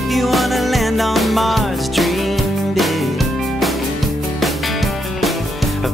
you wanna land on Mars, dream big.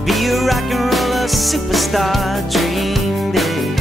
Be a rock and roller superstar, dream big.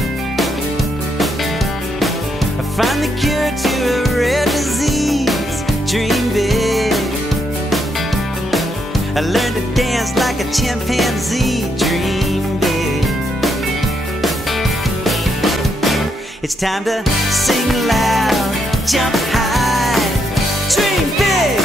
Find the cure to a rare disease, dream big. I learned to dance like a chimpanzee, dream big. It's time to sing loud, jump dream big.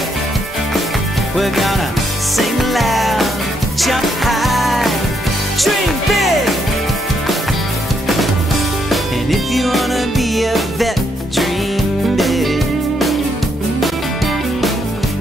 We're gonna sing loud, jump high, dream big. And if you wanna be a vet, dream big.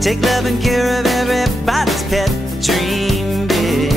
Take love and care of everybody's pet, dream big.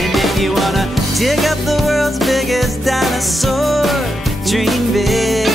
And if you wanna dig up the world's biggest dinosaur, dream big.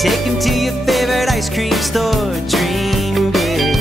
Take him to your favorite ice cream store, dream big.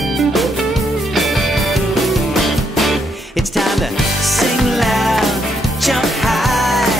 It's time to sing loud, jump high,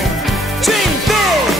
dream big.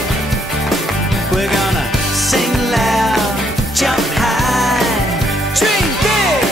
We're gonna sing loud, jump high, dream big.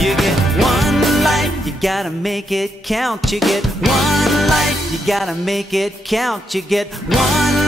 You get one life, you gotta make it count. You get one life, you gotta make it count. You get one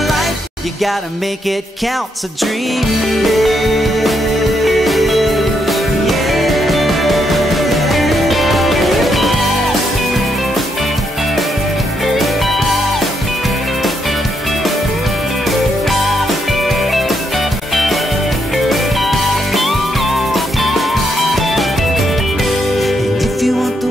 you gotta make it count. So dream big.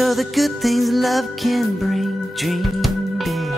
Show the good things love can bring, dream big.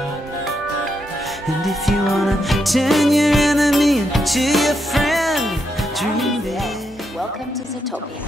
And if you wanna turn your enemy into your friend, dream big. Welcome to Zootopia.